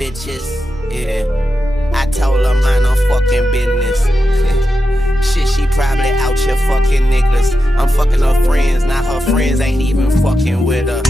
bitches. Yeah, I told her mind on fucking business. Shit, she probably out your fucking niggas. I'm fucking her friends, not her friends ain't even fucking with her.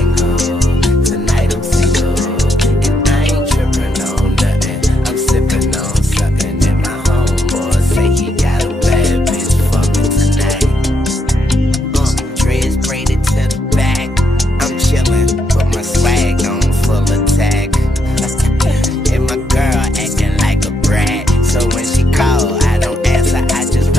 single.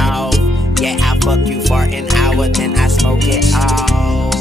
off. Yeah, I fuck you for an hour, then I smoke it all.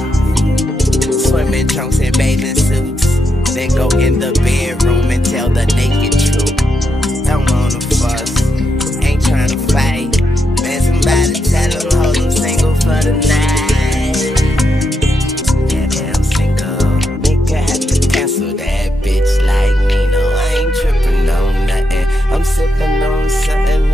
Swimming trunks and bathing suits. Then go in the bedroom and tell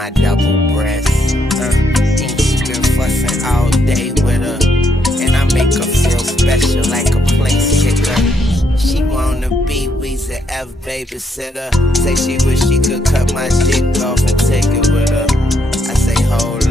my double breast. Uh, and she been fussing all day with her. And I make her feel special like a place kicker. She wanna be Weezy F babysitter. Say she wish she could cut my dick off and take it with her. I say, hold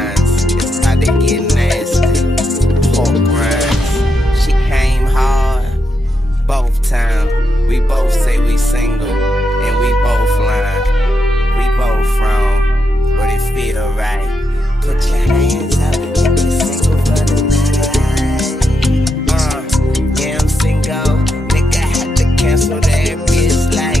is like